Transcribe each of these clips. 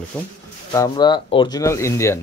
আলাইকুম। তা আমরা অরিজিনাল ইন্ডিয়ান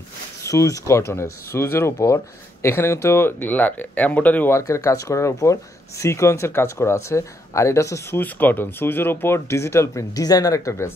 সুইজ কটনের সুইজের উপর, এখানে কিন্তু এম্ব্রয়ডারি ওয়ার্কের কাজ করার উপর সিকোয়েন্সের কাজ করা আছে। আর এটা হচ্ছে সুইজ কটন সুইজের উপর ডিজিটাল প্রিন্ট ডিজাইনার একটা ড্রেস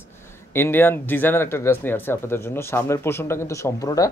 ইন্ডিয়ান ডিজাইনার একটা ড্রেস নিয়ে আসছে আপনাদের জন্য। সামনের পোর্শনটা কিন্তু সম্পূর্ণটা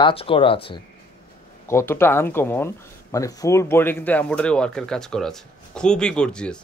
কাজ করা আছে। কতটা আনকমন মানে ফুল বডি কিন্তু এমব্রয়ডারি ওয়ার্কের কাজ করা আছে। খুবই গর্জিয়াস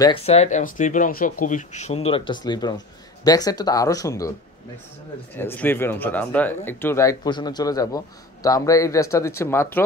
ব্যাক সাইড এবং স্লিপের অংশ খুবই সুন্দর একটা স্লিপের অংশ। ব্যাক সাইডটা তো আরও সুন্দর। স্লিপের অংশটা আমরা একটু রাইট পোর্শনে চলে যাব। তো আমরা এই ড্রেসটা দিচ্ছি মাত্র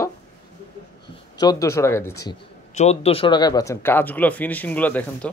চোদ্দোশো টাকায় দিচ্ছি। চোদ্দোশো টাকায় পাচ্ছেন। কাজগুলো ফিনিশিংগুলো দেখেন তো।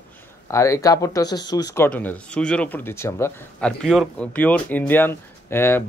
আর এই কাপড়টা হচ্ছে সুইস কটনের। সুইজের উপর দিচ্ছি আমরা। আর পিওর পিওর ইন্ডিয়ান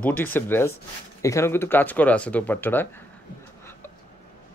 বুটিক্সের ড্রেস এখানেও কিন্তু কাজ করা আছে দোপাট্টাটা।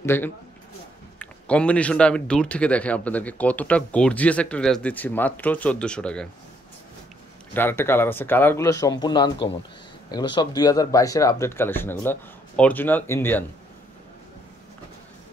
দেখেন কম্বিনেশনটা আমি দূর থেকে দেখাই আপনাদেরকে কতটা গর্জিয়াস একটা ড্রেস দিচ্ছি মাত্র চোদ্দোশো টাকায়। আরেকটা কালার আছে। কালারগুলো সম্পূর্ণ আনকমন এগুলো সব দুই হাজার বাইশের আপডেট কালেকশন এগুলো অরিজিনাল ইন্ডিয়ান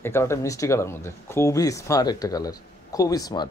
এই কালারটা মিষ্টি কালার মধ্যে। খুবই স্মার্ট একটা কালার খুবই স্মার্ট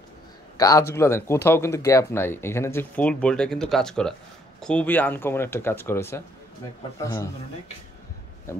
কাজগুলো দেন কোথাও কিন্তু গ্যাপ নাই। এখানে যে ফুল বডিটা কিন্তু কাজ করা। খুবই আনকমন একটা কাজ করেছে।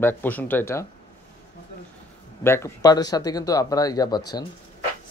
ব্যাক পোর্শনটা এটা। ব্যাক পার্টের সাথে কিন্তু আপনারা ইয়া পাচ্ছেন।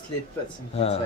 স্লিপ পাচ্ছেন হ্যাঁ।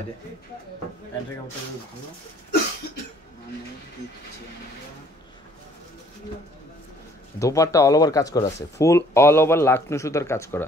দোপাট্টা অল ওভার কাজ করা আছে। ফুল অল ওভার লাকনু সুতার কাজ করা।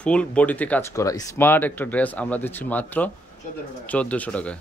ফুল বডিতে কাজ করা। স্মার্ট একটা ড্রেস আমরা দিচ্ছি মাত্র চোদ্দোশো টাকায়।